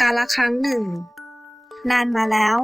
กาลครั้งหนึ่ง นานมาแล้ว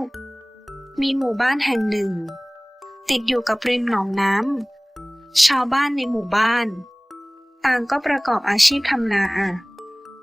มีหมู่บ้านแห่งหนึ่ง ติดอยู่กับริมหนองน้ำชาวบ้านในหมู่บ้าน ต่างก็ประกอบอาชีพทำนา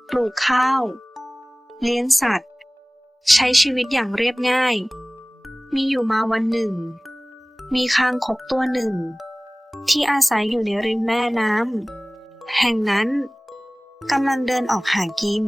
ปลูกข้าว เลี้ยงสัตว์ ใช้ชีวิตอย่างเรียบง่าย มีอยู่มาวันหนึ่ง มีคางคกตัวหนึ่ง ที่อาศัยอยู่ในริมแม่น้ำแห่งนั้นกำลังเดินออกหากิน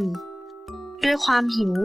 ด้วยความหิว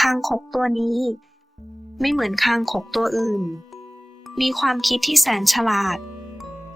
คางคกตัวนี้ ไม่เหมือนคางคกตัวอื่น มีความคิดที่แสนฉลาด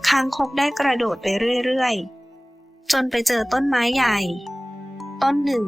คางคกได้กระโดดไปเรื่อยๆ จนไปเจอต้นไม้ใหญ่ ต้นหนึ่ง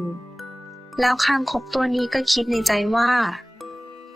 แล้วคางคกตัวนี้ก็คิดในใจว่า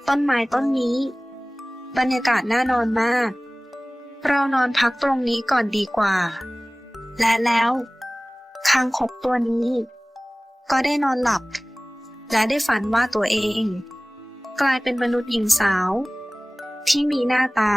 ต้นไม้ต้นนี้ บรรยากาศน่านอนมาก เรานอนพักตรงนี้ก่อนดีกว่า และแล้วคางคกตัวนี้ ก็ได้นอนหลับ และได้ฝันว่าตัวเอง กลายเป็นมนุษย์หญิงสาว ที่มีหน้าตา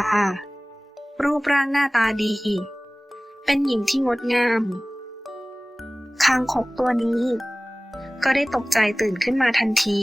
รูปร่างหน้าตาดี เป็นหญิงที่งดงาม คางคกตัวนี้ ก็ได้ตกใจตื่นขึ้นมาทันที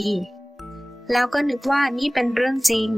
แล้วก็นึกว่านี่เป็นเรื่องจริง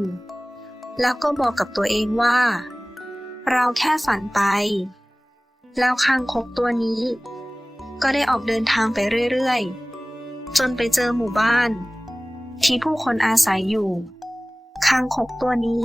แล้วก็บอกกับตัวเองว่า เราแค่ฝันไป แล้วคางคกตัวนี้ก็ได้ออกเดินทางไปเรื่อย ๆ จนไปเจอหมู่บ้าน ที่ผู้คนอาศัยอยู่คางคกตัวนี้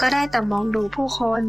ก็ได้แต่มองดูผู้คน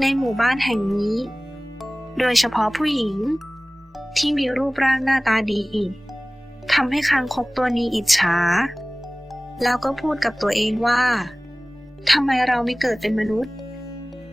ในหมู่บ้านแห่งนี้ โดยเฉพาะผู้หญิง ที่มีรูปร่างหน้าตาดีอีกทำให้คางคกตัวนี้อิจฉา แล้วก็พูดกับตัวเองว่าทำไมเราไม่เกิดเป็นมนุษย์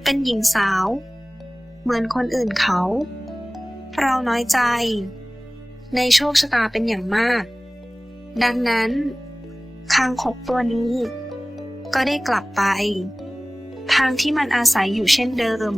เป็นหญิงสาว เหมือนคนอื่นเขา เราน้อยใจ ในโชคชะตาเป็นอย่างมาก ดังนั้นคางคกตัวนี้ ก็ได้กลับไป ทางที่มันอาศัยอยู่เช่นเดิม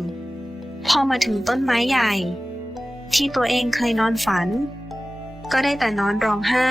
พอมาถึงต้นไม้ใหญ่ ที่ตัวเองเคยนอนฝัน ก็ได้แต่นอนร้องไห้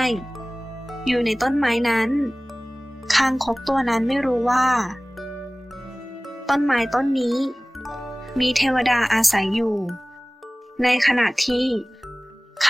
อยู่ในต้นไม้นั้นคางคกตัวนั้นไม่รู้ว่า ต้นไม้ต้นนี้ มีเทวดาอาศัยอยู่ ในขณะที่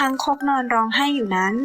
คางคกนอนร้องไห้อยู่นั้น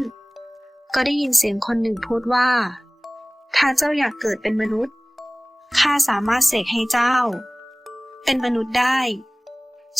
ก็ได้ยินเสียงคนหนึ่งพูดว่า ถ้าเจ้าอยากเกิดเป็นมนุษย์ข้าสามารถเสกให้เจ้า เป็นมนุษย์ได้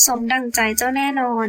สมดังใจเจ้าแน่นอน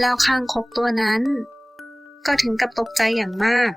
แล้วคางคกตัวนั้น ก็ถึงกับตกใจอย่างมาก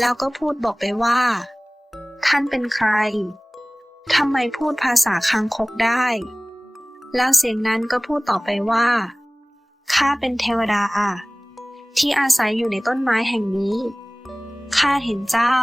แล้วก็พูดบอกไปว่า ท่านเป็นใครทำไมพูดภาษาคางคกได้ แล้วเสียงนั้นก็พูดต่อไปว่า ข้าเป็นเทวดาที่อาศัยอยู่ในต้นไม้แห่งนี้ ข้าเห็นเจ้า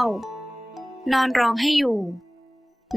นอนร้องให้อยู่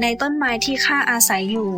ในต้นไม้ที่ข้าอาศัยอยู่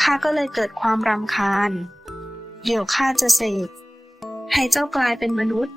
ข้าก็เลยเกิดความรำคาญ เดี๋ยวข้าจะเสกให้เจ้ากลายเป็นมนุษย์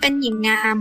เป็นหญิงงาม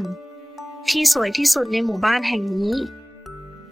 ที่สวยที่สุดในหมู่บ้านแห่งนี้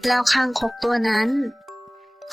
แล้วคางคกตัวนั้น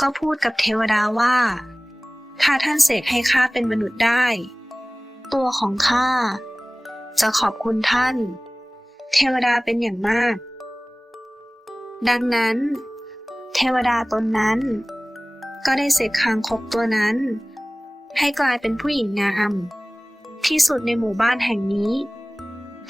ก็พูดกับเทวดาว่า ถ้าท่านเสกให้ข้าเป็นมนุษย์ได้ ตัวของข้า จะขอบคุณท่าน เทวดาเป็นอย่างมาก ดังนั้น เทวดาตนนั้น ก็ได้เสกคางคกตัวนั้น ให้กลายเป็นผู้หญิงงามที่สุดในหมู่บ้านแห่งนี้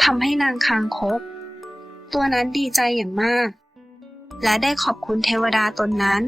ทำให้นางคางคก ตัวนั้นดีใจอย่างมาก และได้ขอบคุณเทวดาตนนั้น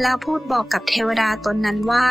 แล้วพูดบอกกับเทวดาตนนั้นว่า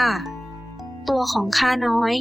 ตัวของข้าน้อย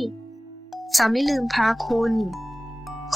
จะไม่ลืมพระคุณ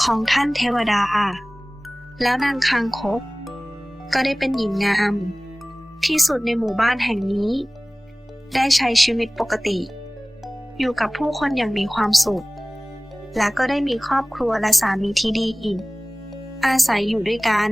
ของท่านเทวดา แล้วนางคางคก ก็ได้เป็นหญิงงาม ที่สุดในหมู่บ้านแห่งนี้ ได้ใช้ชีวิตปกติ อยู่กับผู้คนอย่างมีความสุข และก็ได้มีครอบครัวและสามีที่ดีอีก อาศัยอยู่ด้วยกัน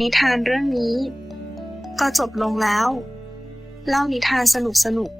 นิทานเรื่องนี้ ก็จบลงแล้ว เล่านิทานสนุกสนุก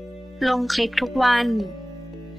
ๆลงคลิปทุกวัน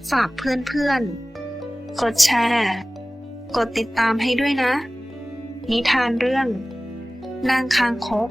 ฝากเพื่อนๆ กดแชร์ กดติดตามให้ด้วยนะ นิทานเรื่อง นางคางคก